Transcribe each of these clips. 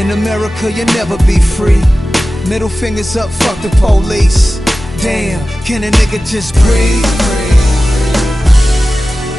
In America, you'll never be free. Middle fingers up, fuck the police. Damn, can a nigga just breathe?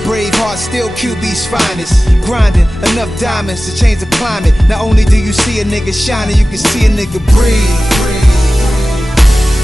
Braveheart, still QB's finest. Grinding enough diamonds to change the climate. Not only do you see a nigga shining, you can see a nigga breathe.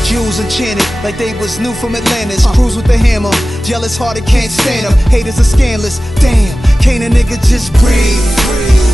Jewels enchanted like they was new from Atlantis. Cruise with the hammer, jealous hearted can't stand them. Haters are scandalous. Damn, can't a nigga just breathe?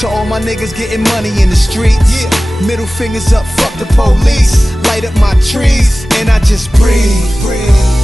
To all my niggas getting money in the streets. Middle fingers up, fuck the police. Light up my trees, and I just breathe.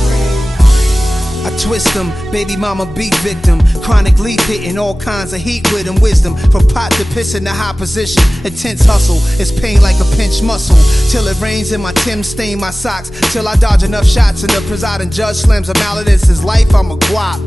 I twist them, baby mama beat victim. Chronic leaf hitting all kinds of heat with them. Wisdom from pot to piss in the high position. Intense hustle, it's pain like a pinched muscle. Till it rains and my Timbs stain my socks. Till I dodge enough shots and the presiding judge slams a mallet. It's his life, I'm a guap.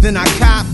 Then I cop,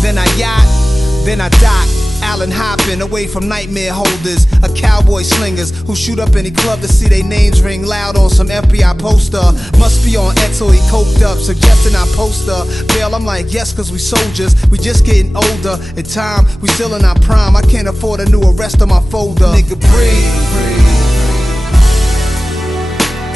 then I yacht, then I dock. Allen hopping away from nightmare holders, a cowboy slingers who shoot up any club to see their names ring loud on some FBI poster. Must be on X or he coked up, suggesting I post poster. Bail, I'm like, yes, cause we soldiers, we just getting older. In time, we still in our prime. I can't afford a new arrest on my folder. Nigga, breathe.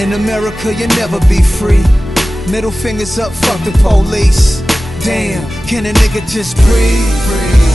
In America, you'll never be free. Middle fingers up, fuck the police. Damn, can a nigga just breathe?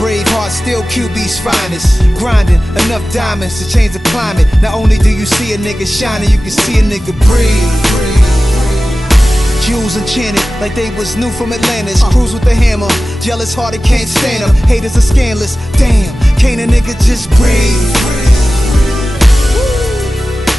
Braveheart, still QB's finest. Grinding enough diamonds to change the climate. Not only do you see a nigga shining, you can see a nigga breathe. Jewels enchanted like they was new from Atlantis. Cruise with the hammer, jealous hearted can't stand them. Haters are scandalous. Damn, can't a nigga just breathe?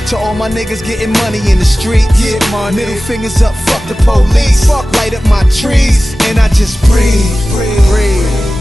To all my niggas getting money in the street. Yeah, money. Middle fingers up, fuck the police. Fuck, light up my trees, and I just breathe, breathe. breathe.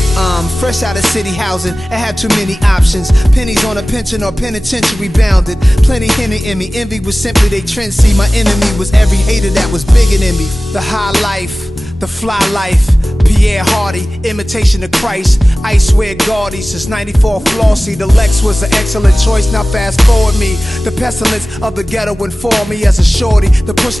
Um, fresh out of city housing, I had too many options. Pennies on a pension or penitentiary bounded. Plenty henny in me. Envy was simply they trend. See, my enemy was every hater that was bigger than me. The high life, the fly life. Pierre Hardy, imitation of Christ. I swear Gaudy, since 94 Flossy. the Lex was an excellent choice. Now fast forward me, the pestilence of the ghetto informed me as a shorty. The push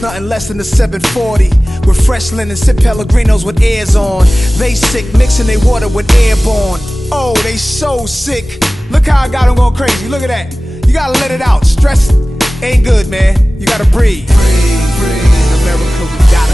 nothing less than the 740. With fresh linen, sip Pellegrinos with airs on. They sick, mixing their water with airborne. Oh, they so sick. Look how I got them going crazy. Look at that. You gotta let it out. Stress ain't good, man. You gotta breathe. Breathe, breathe. In America, we got